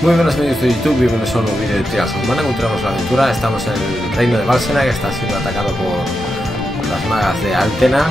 Muy buenos amigos de YouTube, bienvenidos a un nuevo vídeo de Trials of Mana, continuamos la aventura, estamos en el reino de Valsena que está siendo atacado por las magas de Altena.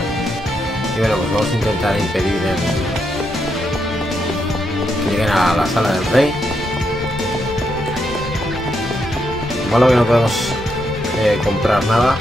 Y bueno, pues vamos a intentar impedir el... que lleguen a la sala del rey. Malo que no podemos eh, comprar nada.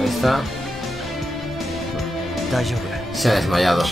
Ahí está. Se ha desmayado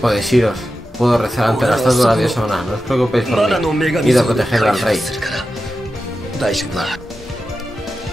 Pues Podéis iros. Puedo rezar ante la estatua de la diosa No os preocupéis por mí. Id a proteger al rey.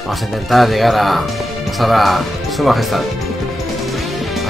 Vamos a intentar llegar a... Pasar a su majestad.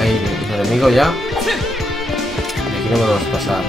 Hay un enemigo ya. Aquí no podemos pasar.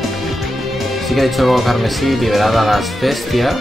Sí que ha dicho carmesí liberada a las bestias.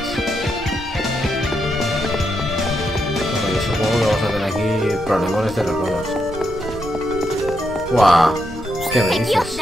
Bueno, supongo que vamos a tener aquí problemones de los bonos. ¡Guau! ¿Qué me dices?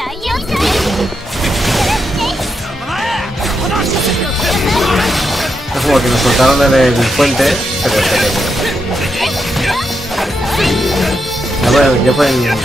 Es como que nos soltaron desde el puente, pero es pequeño. Ya pueden,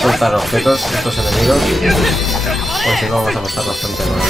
soltar objetos estos enemigos, por si no vamos a pasar bastante mal.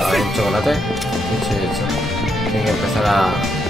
A ver, un chocolate. Tiene que empezar a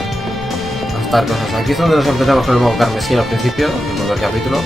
soltar cosas. Aquí es donde nos empezamos con el modo carmesí al principio, en el primer capítulo.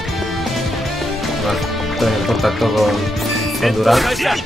Tener en contacto con, Durán.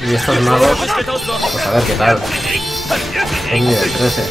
Y estos magos, pues a ver qué tal. Un nivel 13.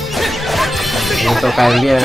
Me toca el 10.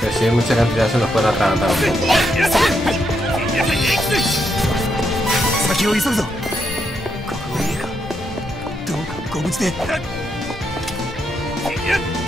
Pero si hay mucha cantidad se nos pueden atragantar un poco.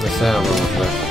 Este no podemos ver.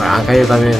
Bueno, han caído también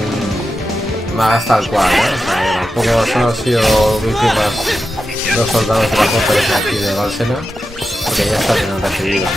más tal cual, ¿eh? O sea, tampoco solo han sido víctimas los soldados de la fortaleza aquí de Valsena, porque ya está bien recibido.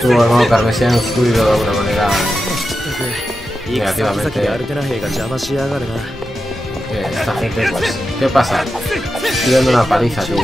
Tu hermano carmesí ha influido de alguna manera negativamente. Eh, esta gente, pues, ¿qué pasa? Estoy dando una paliza, tío.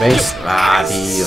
¿Veis? Ah, tío.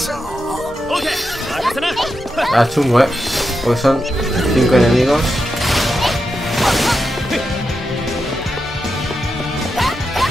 Ah, chungo, eh. Porque son cinco enemigos.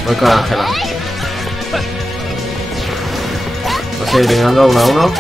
Voy con Ángela. Vamos a ir eliminando uno a uno.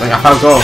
Venga, Falco.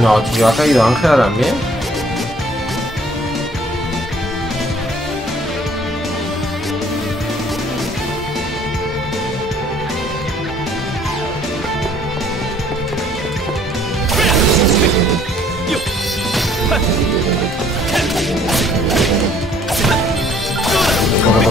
No, tío, ha caído Ángela también.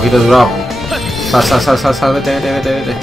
poquito durado. Sal, sal, sal, sal, sal, vete, vete, vete, vete.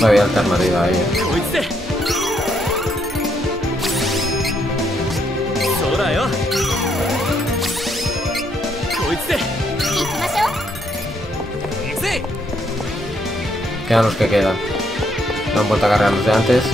No había alternativa ahí. Eh. Quedan los que quedan. No han vuelto cargar los de antes.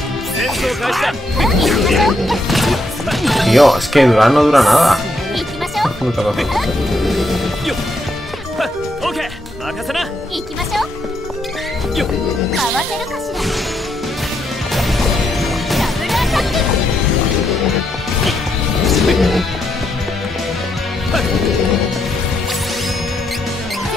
Tío, es que durar no dura nada. Puta loca.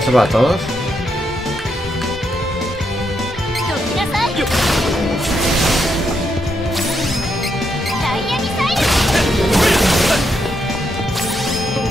¿Eso para todos?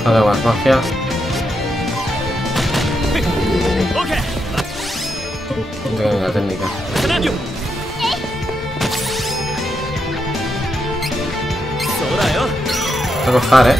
Vale, aguas magia. No tengo ninguna técnica. Voy a costar, eh.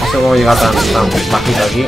No sé cómo llegar tan, tan bajito aquí.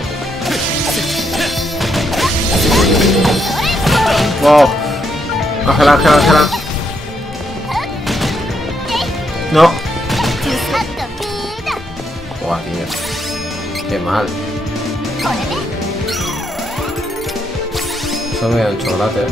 Wow. Ángela, Ángela, Ángela. No. bastante mal. Solo me voy a un chocolate.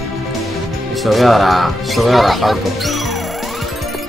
Y se lo voy a dar a. Se voy a dar a Falco.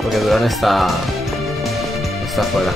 Porque Durán está. Está fuera.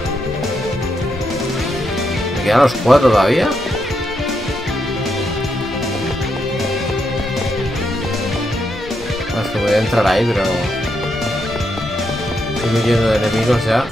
¿Me quedan los cuatro todavía? Ah, es que voy a entrar ahí, pero... Estoy huyendo de enemigos ya.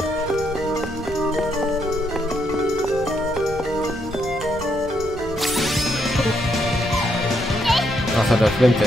hacer frente.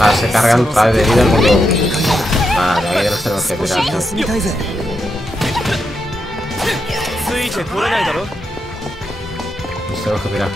Ah, se cargan otra vez de vida cuando... Vale, ah, ahí los tenemos que tirar. Los tenemos que tirar.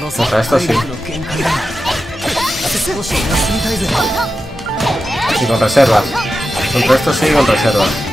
Pues contra esto sí. Y con reservas. Contra esto sí, con reservas.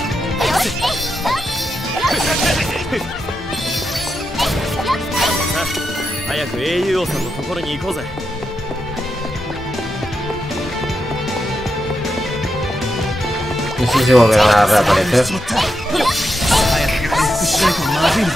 英雄王さんのところに行こうぜ。No sé si volverán a reaparecer. しまった早く回復しないとまずいな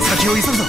先を急ぐぞ。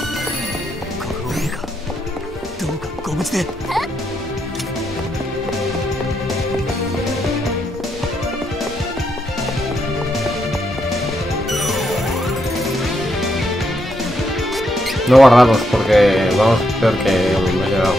どうかご無事で No guardados, porque vamos peor que me he llegado.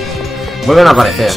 Vuelven a aparecer.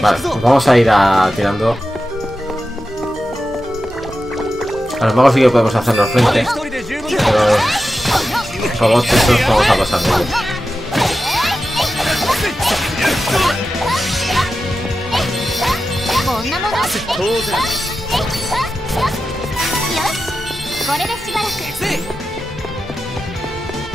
Vale, pues vamos a ir a tirando. A los magos sí que podemos hacernos frente. Pero los robots estos vamos a pasar.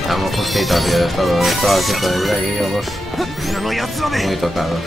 Estamos justitos, tío, de todo, de todo el tipo de vida aquí, vamos. Muy tocados.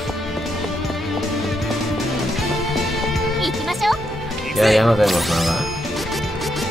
Ya, ya no tenemos nada.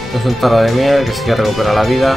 Esto es un tarro de miel que sí que recupera la vida.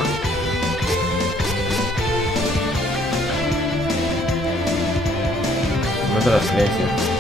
Mete la silencio.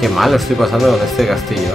Qué mal estoy pasando con este castillo.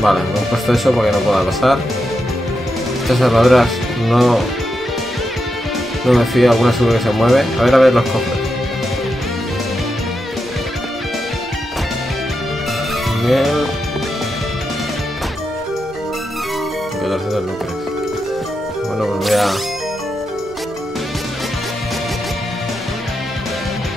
Vale, me he puesto eso porque no pueda pasar. Estas armaduras no... No me fío, alguna sube que se mueve. A ver, a ver los cofres.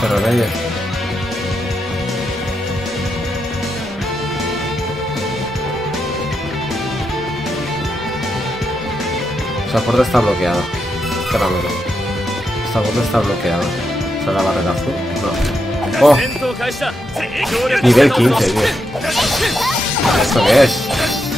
Pero Reyes. O la puerta está bloqueada. Caramelo. Esta puerta está bloqueada. O sea, la barrera azul. No. Oh. Nivel 15, tío. ¿Esto qué es?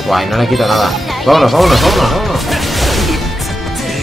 Guay, no le quita nada. Vámonos, vámonos, vámonos, vámonos.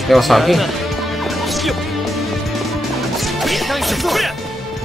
¿Qué pasa aquí?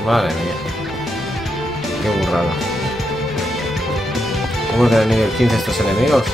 Madre mía. Qué burrada. ¿Cómo que nivel 15 estos enemigos?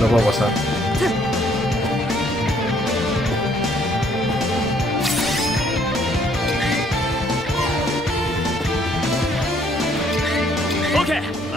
No puedo pasar.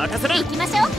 任せろ。行きましょう。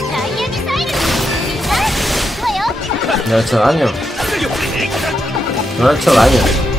ダイヤミサイルミサイル行くわよ。何やっちゃうの何やっちゃうの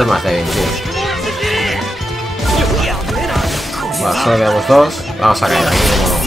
almas de 21. Vale, solo quedamos dos. Vamos a caer aquí como...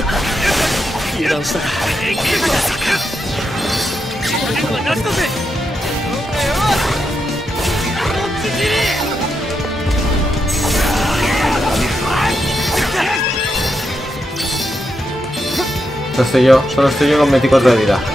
Solo estoy yo, solo estoy yo con 24 de vida.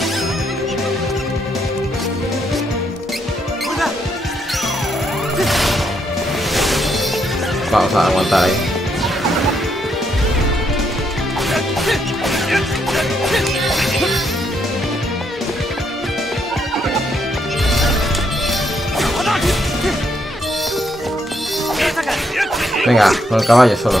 Caballo solo.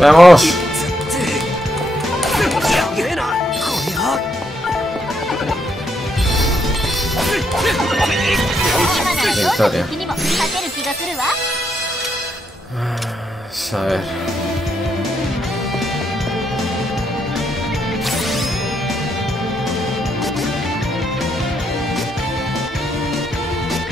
¡Vamos!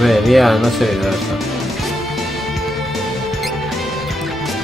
De día, noche y de.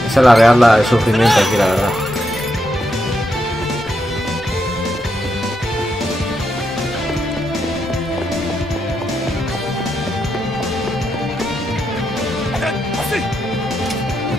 Esa es la real la de sufrimiento aquí, la verdad.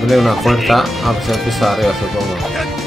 Una puerta. Ah, pues el de arriba, supongo.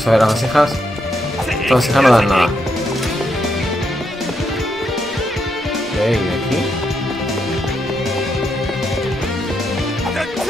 Vamos a ver a las hijas. Las hijas no dan nada. Ok, aquí.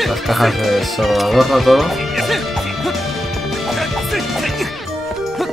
Las cajas de adorno todo.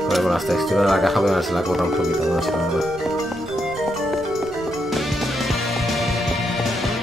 Bueno, con las texturas de la caja pero se la curra un poquito, no sé verdad.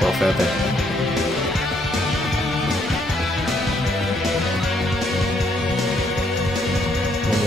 Oh, fíjate.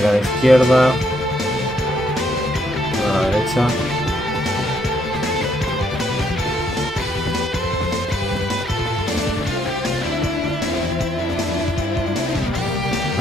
A la izquierda. A la derecha.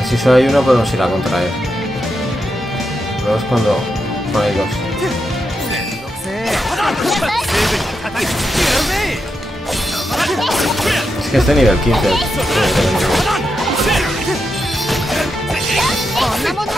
Así solo hay uno podemos ir a contra él. Vemos cuando... No hay dos. Es que este nivel 15. el- こんなもの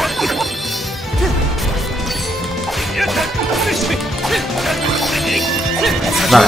Vale.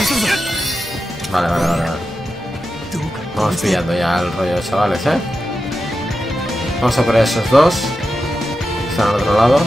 Vale, vale, vale. vale. どうか Vamos pillando ya el rollo, chavales, ¿eh? Vamos a por esos dos. Están al otro lado.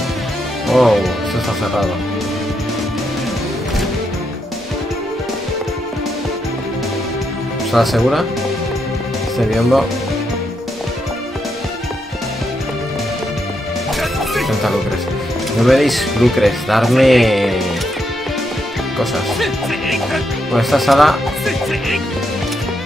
Oh, esto está cerrado. ¿Sala segura? Estoy viendo. 30 lucres. No me deis lucres, darme cosas. Bueno, esta sala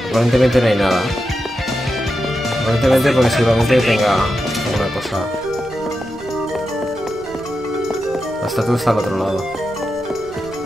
Aparentemente no hay nada. Aparentemente porque seguramente tenga alguna cosa. La estatua está al otro lado.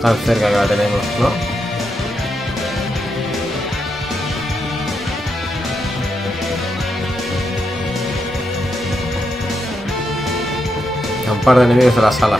Tan cerca que la tenemos, ¿no? un par de enemigos de la sala.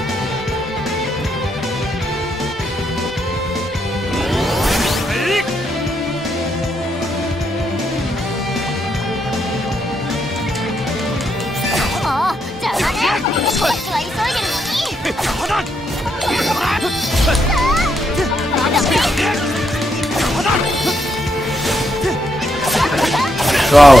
Wow.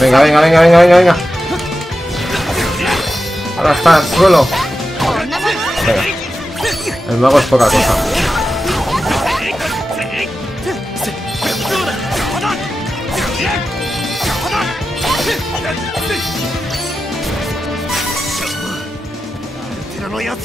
Venga, venga, venga, venga, venga, venga. Ahora Arrastrar, suelo. El mago es poca cosa.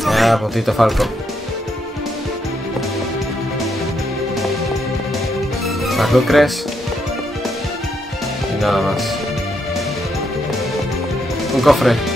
Ah, puntito falco. Las lucres. Y nada más. Un cofre.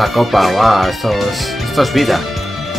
Una copa, wow, esto es, esto es vida.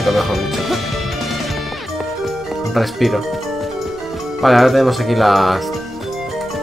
Lo mejor dicho. Un respiro. Vale, ahora tenemos aquí la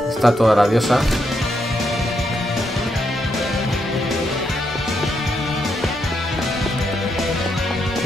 estatua de la diosa.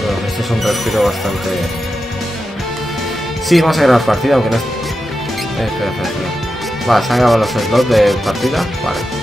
Bueno, esto es un respiro bastante... Sí, vamos a grabar partida, aunque no es... Eh, espera, espera, se han acabado los slots de partida. Vale.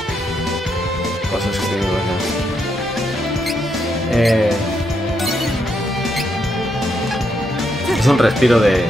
Es un respiro de...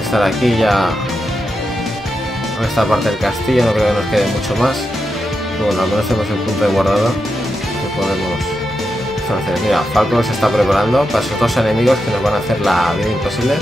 Estar aquí ya... En esta parte del castillo, no creo que nos quede mucho más. Bueno, al menos tenemos el punto de guardado que podemos hacer. Mira, Falco se está preparando para esos dos enemigos que nos van a hacer la vida imposible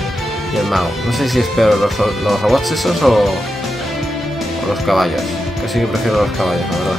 y el mago. No sé si espero los, los robots esos o, o los caballos. Que sí que prefiero los caballos, la verdad.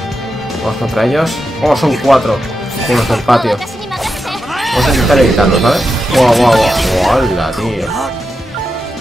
Vamos contra ellos. ¡Oh, son cuatro! con nuestros patios. Vamos a intentar evitarlos, ¿sabes? ¡Guau, guau, guau! ¡Hala, tío!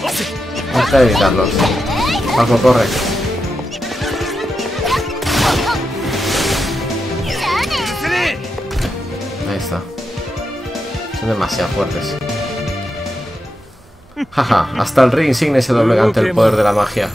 Vamos a intentar evitarlos. Paco, corre. Ahí está. Son demasiado fuertes. Jaja, hasta el rey insigne se doblega ante el poder de la magia.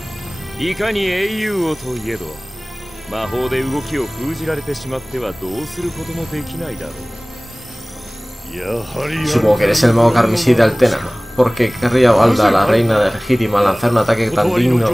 魔法で動きを封じられてしまってはどうすることもできないだろうやはり Supongo que eres el mago carmesí de Altena. Porque querría Valda, la reina legítima, lanzar un ataque tan digno,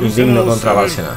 indigno contra Valsena.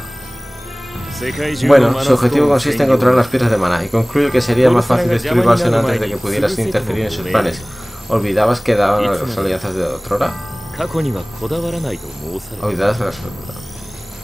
世界中の Bueno, マナ su objetivo ストーンを consiste en controlar las piedras de mana y concluye que sería más fácil destruir Valsena antes de que pudieras interferir en sus planes. ¿Olvidabas que daban las alianzas de otrora? 過去にはこだわらないと申される Olvidadas las...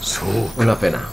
そう Una pena.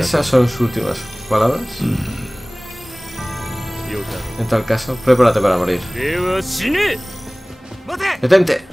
Esas son sus últimas palabras. En tal caso, prepárate para morir. ¡Detente!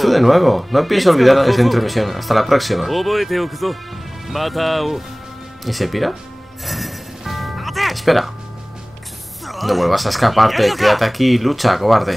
Tú de nuevo. No pienso olvidar esa intromisión. Hasta la próxima. ¿Y se pira? Espera. No vuelvas a escaparte. Quédate aquí y lucha, cobarde.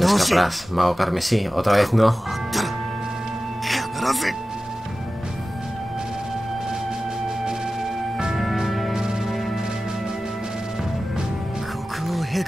No es Mago Carmesí. Otra vez no.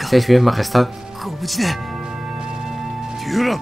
Seis bien, majestad.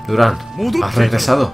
Durán, has regresado.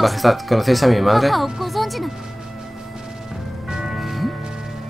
Majestad, ¿conocéis a mi madre?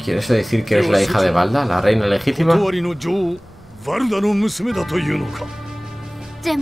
¿Quieres decir que eres la hija de Valda, la reina legítima?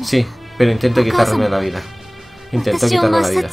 Sí, pero intento quitarme la vida. Intento quitarme la vida.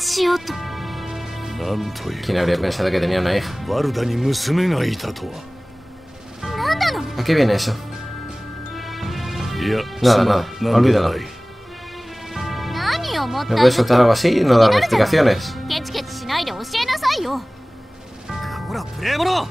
¿Quién habría pensado que tenía una hija? ¿A qué viene eso? Nada, nada, olvídalo. ¿Me puedes soltar algo así y no darme explicaciones?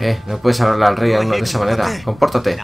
Eh, no puedes hablarle al rey aún de esa manera. Compórtate.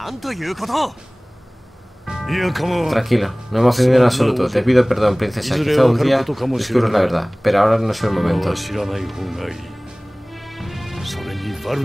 Tranquilo, no hemos ofendido en absoluto. Te pido perdón, princesa. Quizá un día descubras la verdad, pero ahora no es el momento.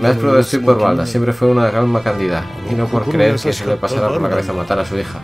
La has de estoy por balda, siempre fue una calma candida, y no por creer que se le pasara por la cabeza matar a su hija.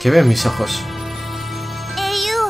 ¿Qué ven mis ojos?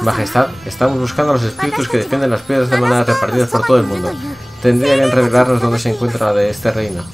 Majestad, estamos buscando a los espíritus que defienden las piedras de manada repartidas por todo el mundo. Tendrían que revelarnos dónde se encuentra la de este reino.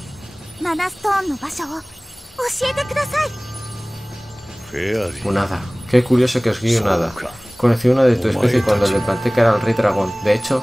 Unada. Qué curioso que os guíe Unada. Conocí una de tu especie cuando le planté que era el rey dragón. De hecho,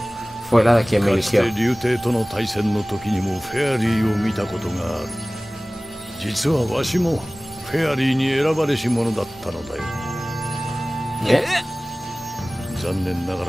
fue Hada quien me eligió. ¿Eh?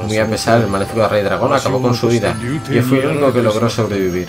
Muy a pesar, el maléfico rey dragón acabó con su vida. Yo fui el único que logró sobrevivir.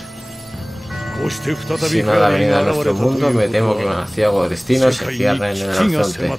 Sin la venida de nuestro mundo, me temo que un aciago destino se cierra en el horizonte.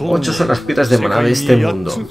Ocho son las piedras de maná de este mundo.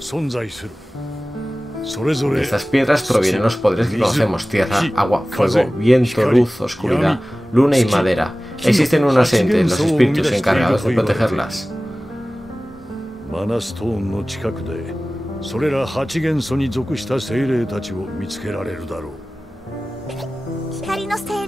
Estas piedras provienen los poderes que conocemos: tierra, agua, fuego, viento, luz, oscuridad, luna y madera. Existen unos entes, los espíritus encargados de protegerlas.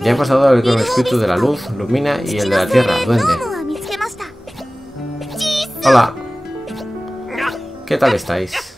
Ya he pasado el con el espíritu de la luz, lumina y el de la tierra, duende. Hola. ¿Qué tal estáis?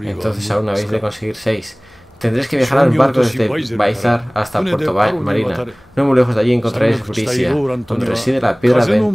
Entonces aún habéis de conseguir seis. Tendréis que viajar al barco desde Baizar hasta Puerto Marina. No muy lejos de allí encontraréis Frisia, donde reside la piedra Ventum.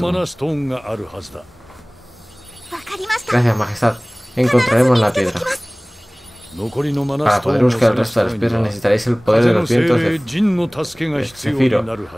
Gracias, Majestad. Encontraremos la piedra. Para poder buscar el resto de las piedras necesitaréis el poder de los vientos de, de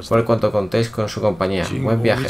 por cuanto contéis con su compañía. Buen viaje.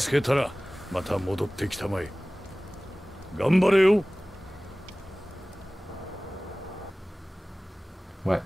Bueno.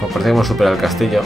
Pues parece que hemos el castillo.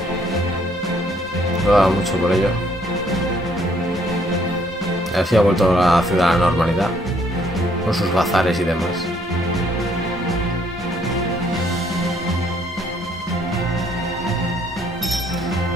No daba mucho por ello. A ver ha vuelto la ciudad a la normalidad. Con sus bazares y demás.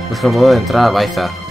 Busca el modo de entrar a Baizar.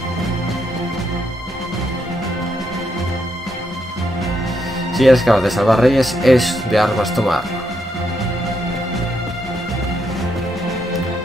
Si eres capaz de salvar reyes, es de armas tomar.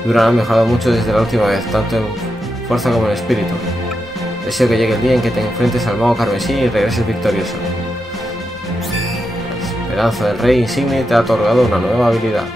Duran ha mejorado mucho desde la última vez, tanto en fuerza como en espíritu. Deseo que llegue el día en que te enfrentes al mago carmesí y regreses victorioso. Esperanza del rey insigne te ha otorgado una nueva habilidad.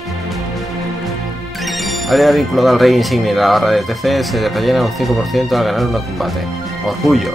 Habilidad vinculada al rey insigne la barra de TC se rellena un 5% al ganar un combate. Orgullo.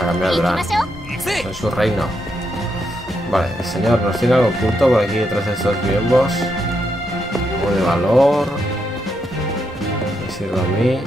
A cambiar el plan. En su reino. Vale, el señor nos tiene algo oculto por aquí detrás de esos miembros. Muy de valor. Me sirve a mí.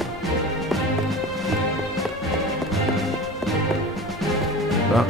No.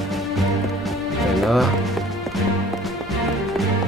No hay nada.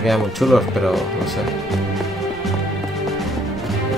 Quedan muy chulos, pero no sé.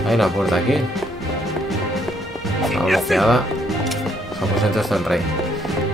Hay una puerta aquí. Está bloqueada. Vamos entonces al rey.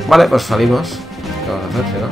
Vale, pues salimos. ¿Qué vamos a hacer si no?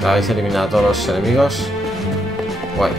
Ya habéis eliminado a todos los enemigos. Guay.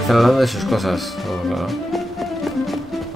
Están hablando de sus cosas. Oh, claro.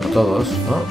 No todos, ¿no?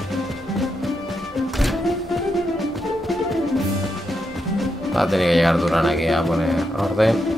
Va a tener que llegar Durán aquí a poner orden.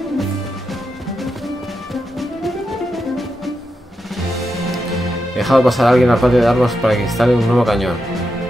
Dejado pasar a alguien al patio de armas para que instale un nuevo cañón.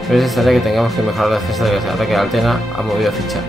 No es necesario que tengamos que mejorar la defensa de ataque de Altena ha movido ficha.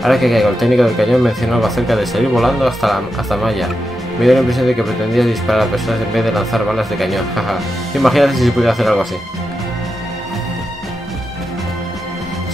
Ahora que caigo, el técnico del cañón mencionó algo acerca de salir volando hasta, hasta Maya. Me dio la impresión de que pretendía disparar a personas en vez de lanzar balas de cañón. Jaja. Imagínate si se pudiera hacer algo así.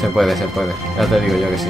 Se puede, se puede. Ya te digo yo que sí.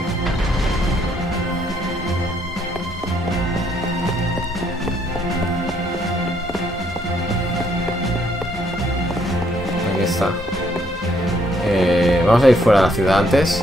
Eh, vamos a ir fuera de la ciudad antes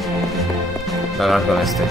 de hablar con este.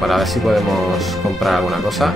Para ver si podemos comprar alguna cosa.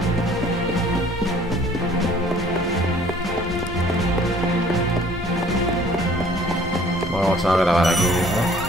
Vamos a grabar aquí mismo.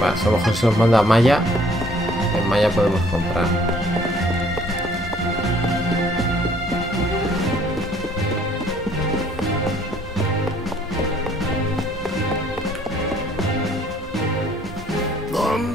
Vale, a lo mejor se nos manda Maya. En Maya podemos comprar.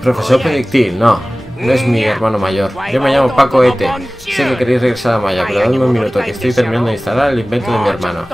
Profesor Proyectil, no. No es mi hermano mayor. Yo me llamo Paco Ete. Sé que queréis regresar a Maya, pero dadme un minuto que estoy terminando de instalar el invento de mi hermano.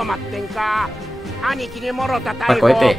Paco Ete.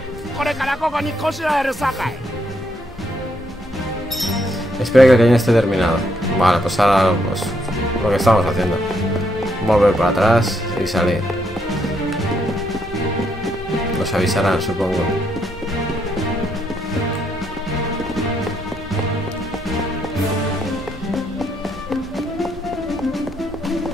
Espera que el cañón esté terminado. Vale, pues ahora pues, lo que estamos haciendo. Volver para atrás y salir. Nos avisarán, supongo.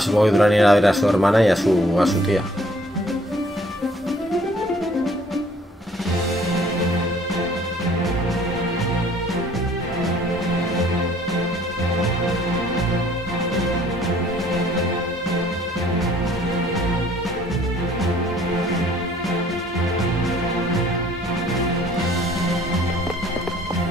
Supongo que Duran a ver a su hermana y a su, a su tía.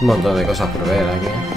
Un montón de cosas por ver aquí.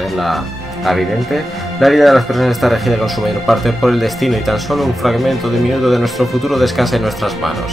A ver, la, la vidente. La vida de las personas está regida con su mayor parte por el destino y tan solo un fragmento diminuto de nuestro futuro descansa en nuestras manos,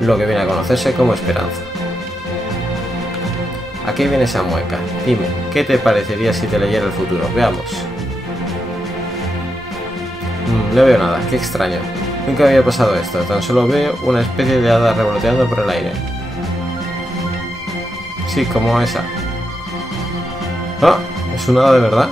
lo que viene a conocerse como esperanza. Aquí viene esa mueca. Dime, ¿qué te parecería si te leyera el futuro? Veamos. Mm, no veo nada, qué extraño. Nunca había pasado esto, tan solo veo una especie de hada revoloteando por el aire. Sí, como esa. ¡Ah! ¿Es una hada de verdad?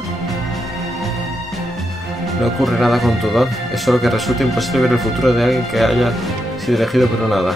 No ocurre nada con tu don, es solo que resulta imposible ver el futuro de alguien que haya sido elegido por una hada.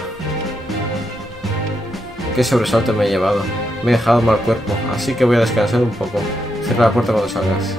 Qué sobresalto me he llevado. Me he dejado mal cuerpo, así que voy a descansar un poco. Cierra la puerta cuando salgas.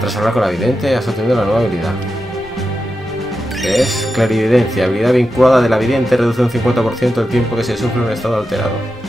Tras hablar con la vidente, has obtenido la nueva habilidad. Que es clarividencia, habilidad vinculada de la vidente, reduce un 50% el tiempo que se sufre en un estado alterado.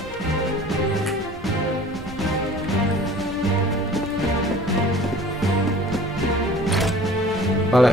Vale.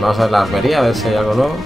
Vamos a ver la armería, a ver si hay algo nuevo.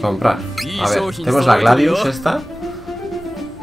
Comprar. A ver, tenemos la Gladius esta.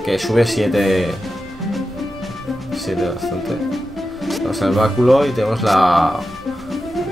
Que sube 7. 7 bastante. Tenemos el báculo y tenemos la.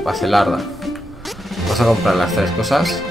Baselarda. Vamos a comprar las tres cosas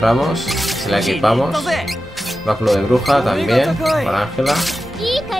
compramos. Se la equipamos. Báculo de bruja también. Para Ángela.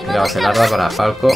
Grabas el arda para Falco.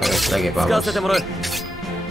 Vale, se la equipamos.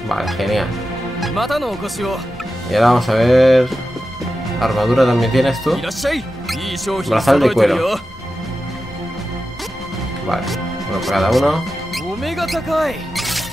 Vale, genial. Y ahora vamos a ver. Armadura también tienes tú. Brazal de cuero. Vale, uno para cada uno.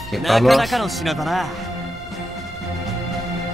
Equipamos.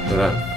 Durán.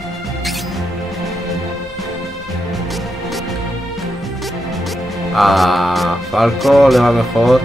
A Falco le va mejor.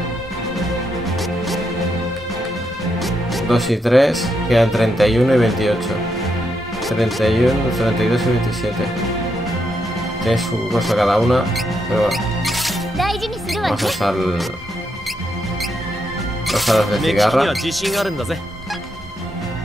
2 y 3, quedan 31 y 28. 31, 32 y 27. Tiene su cosa cada una, pero bueno. Vamos a usar el... los de cigarra.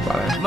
Vale.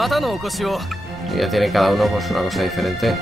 Y ya tienen cada uno pues una cosa diferente.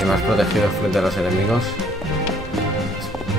Y más protegidos frente a los enemigos.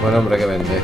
Buen hombre que vende.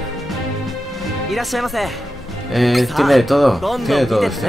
Eh, tiene de todo. Tiene de todo este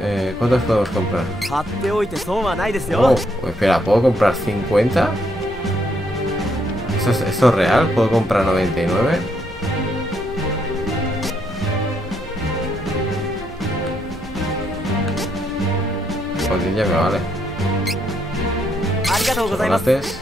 eh, ¿Cuántos podemos comprar? Oh, pues espera, ¿puedo comprar 50? ¿Eso es, ¿Esto es real? ¿Puedo comprar 99? Pues ya me vale. Chocolates.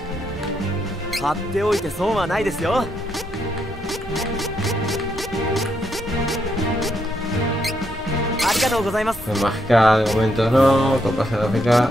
Más de momento no, copas gráfica.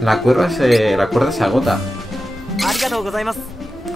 La cuerda se. la cuerda se agota.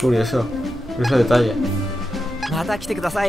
Curioso, curioso detalle.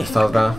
Esta otra.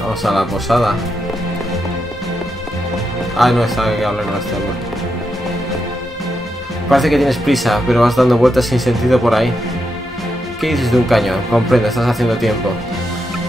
Vamos a la posada. Ah, no, está que hablar con este Parece que tienes prisa, pero vas dando vueltas sin sentido por ahí. ¿Qué dices de un cañón? Comprendo, estás haciendo tiempo.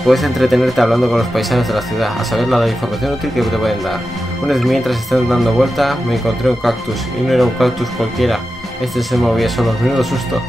Puedes entretenerte hablando con los paisanos de la ciudad, a saber la información útil que te pueden dar. Una vez mientras estén dando vuelta, me encontré un cactus, y no era un cactus cualquiera. Este se movía solo, menudo susto.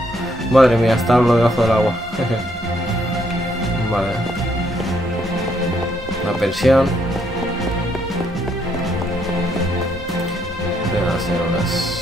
Madre mía, está lo debajo del agua. vale. Una pensión. De las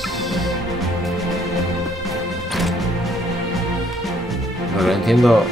No lo entiendo.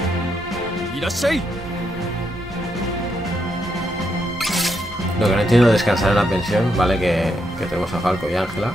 Lo que no entiendo es descansar en la pensión, vale, que, tenemos a Falco y Ángela,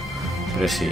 pero si,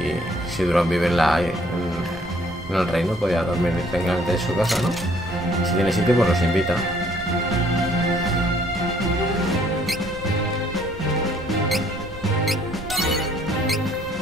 si Durán vive en, la, en, el reino, podría dormir tranquilamente en su casa, ¿no? Si tiene sitio, pues nos invita.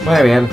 Muy bien.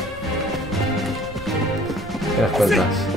¿Qué las cuentas?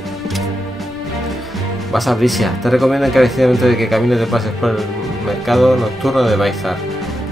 Vas a Brisia. Te recomiendo encarecidamente de que camines de pases por el mercado nocturno de Baizar.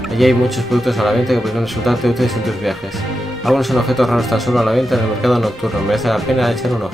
Allí hay muchos productos a la venta que podrían resultarte útiles en tus viajes. Algunos son objetos raros tan solo a la venta en el mercado nocturno. Merece la pena echar un ojo.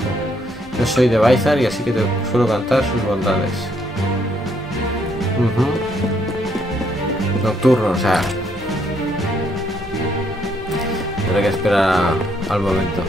Yo soy de Baizar y así que te suelo cantar sus bondades. Nocturno, o sea... Tendré que esperar al momento.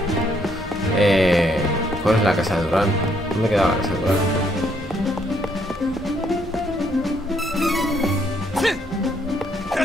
Eh, ¿Cuál es la casa de Durán? ¿Dónde quedaba la casa de Durán?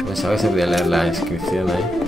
Pensaba que se podía leer la inscripción ahí.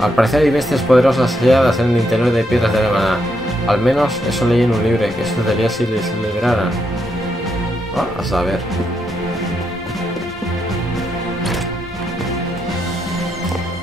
Al parecer hay bestias poderosas halladas en el interior de piedras de Alemana. Al menos eso leí en un libro que sucedería si les liberaran. Ah, a saber.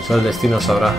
Solo el destino sabrá.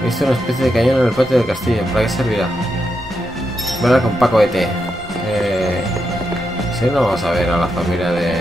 He visto una especie de cañón en el patio del castillo. ¿Para qué servirá? Voy a con Paco ET. Eh, si no vamos a ver a la familia de...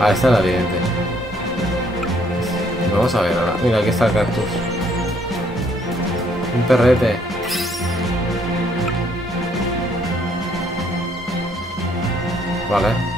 Ah, está la evidente. Vamos a ver ahora. Mira, aquí está el cactus. Un perrete. Vale.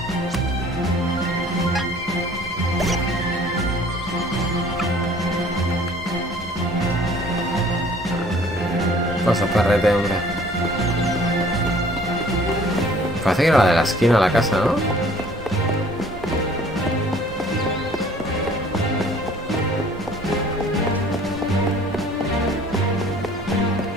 Pasa perrete, hombre. Parece que era la de la esquina la casa, ¿no?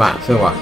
Va, se va.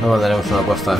No mandaremos una postal.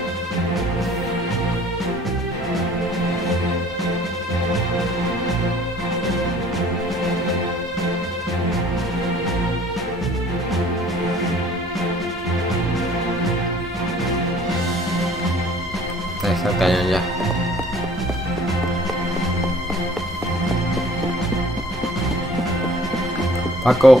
Paco.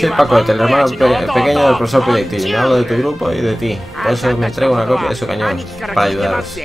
Soy Paco, el hermano pe- pequeño del profesor Proyectil. Me hablo de tu grupo y de ti. Por eso me entrego una copia de su cañón, para ayudaros.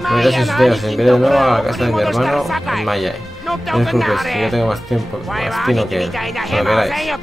No iré sin sus dedos, enviaré de nuevo a la casa de mi hermano en Maya. No os preocupéis, que yo tengo más tiempo, más tino que él. Cuando queráis.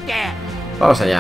Vamos allá.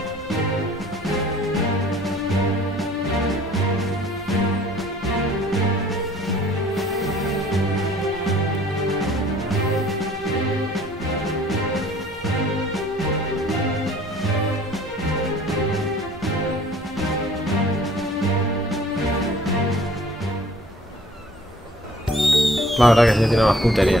La verdad que sí tiene más puntería.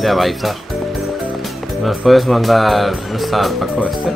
De Abaizar. ¿Nos puedes mandar... ¿No está Paco este?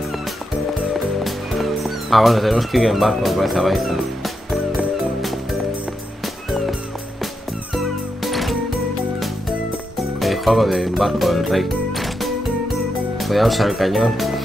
Ah, bueno, tenemos que ir en barco, me parece, a Baizar. Me dijo algo de barco del rey. Podía usar el cañón.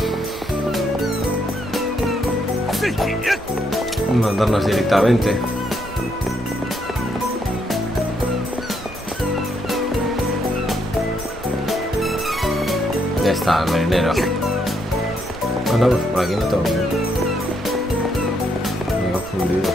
Mandarnos directamente. Ya está, el marinero. Bueno, pues por aquí no tengo ir. Me he confundido.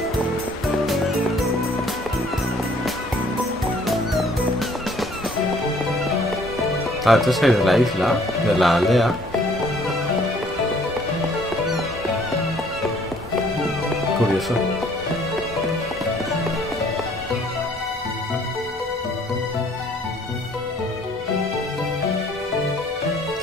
Claro, esto es de la isla, de la aldea.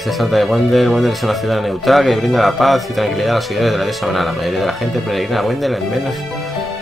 Se salta de Wendell. Wendell es una ciudad neutral que brinda la paz y tranquilidad a los seguidores de la diosa Mana. La mayoría de la gente peregrina a Wendell al menos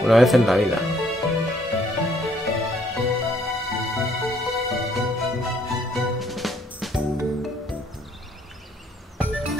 una vez en la vida.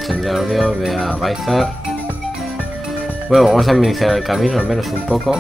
Sendero ve a Baizar. Vamos a iniciar el camino, al menos un poco.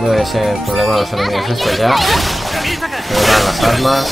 No debe ser el problema de los enemigos esto ya. Dan las armas.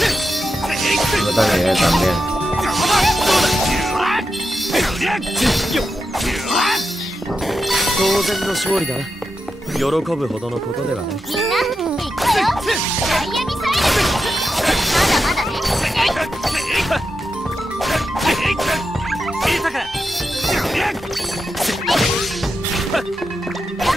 Tan nivel también.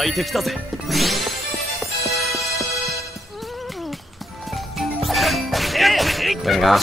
湧いてきたぜ Venga.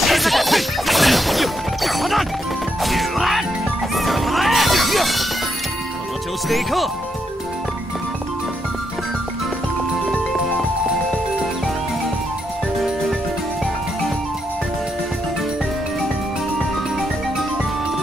この調子でいこう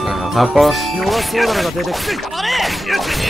Venga, zapos. 弱そうなのが出てくる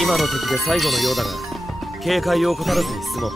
今の敵で最後のようだが警戒を怠らずに進もう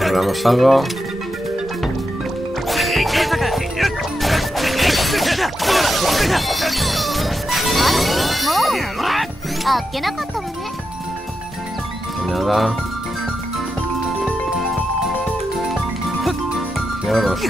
Logramos algo.「なだ。やろし。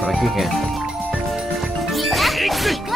からきけん。みんな行よ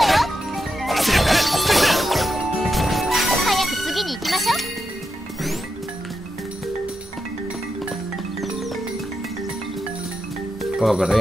早くう。パパだ。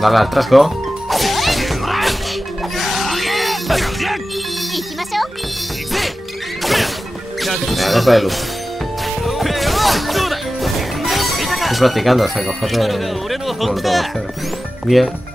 Darle al. La ropa de luz. Estoy practicando hasta coger el... Bien.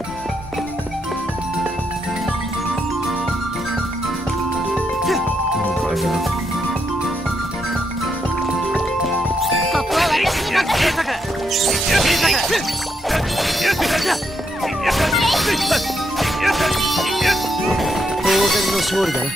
勝利だな。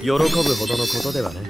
喜ぶほどのことではね。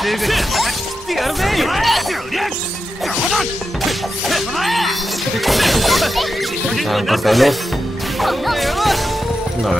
すぐやるぜ。なんかねだ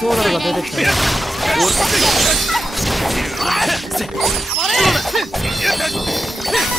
そうなのが出てきたよ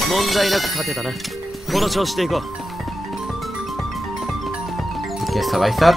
問題なく勝てたなこの調子でいこう Aquí está Baizar.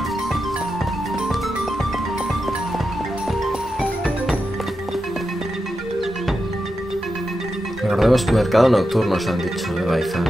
Recordemos mercado nocturno, se han dicho, de Baizar.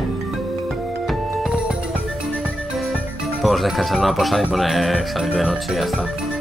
Podemos descansar en una posada y poner salir de noche y ya está.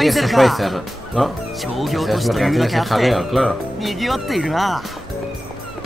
Sí, ese es Baizar, ¿no? 商業 Ese 都 es 市というだ mercantil, け ese あ es って jaleo, claro. にぎわっているな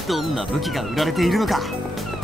どんな武器が売られているのか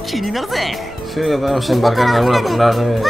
気になるぜ Sí, podemos embarcar en alguna nave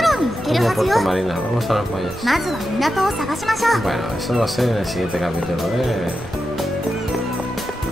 ¿Quieres como hacer puerto yo? marina. Vamos a las mayas. まずは港を探しましょう Bueno, eso va a ser en el siguiente capítulo, ¿eh?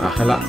Ángela.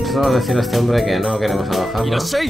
Esto vamos a decir a este hombre que no queremos alojarlo. いらっしゃい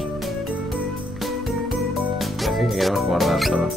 Decir que queremos guardar solo.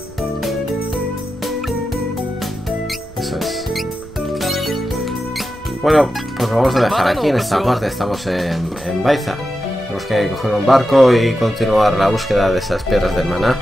Bueno, pues lo vamos a dejar aquí en esta parte. Estamos en, en Baiza. Tenemos que coger un barco y continuar la búsqueda de esas piedras del maná.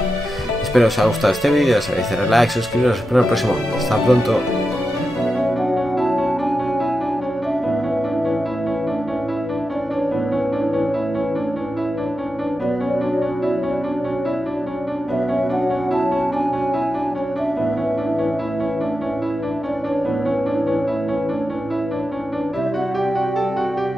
Espero que os haya gustado este vídeo. Si queréis darle like, suscribiros. Espero el próximo. Hasta pronto.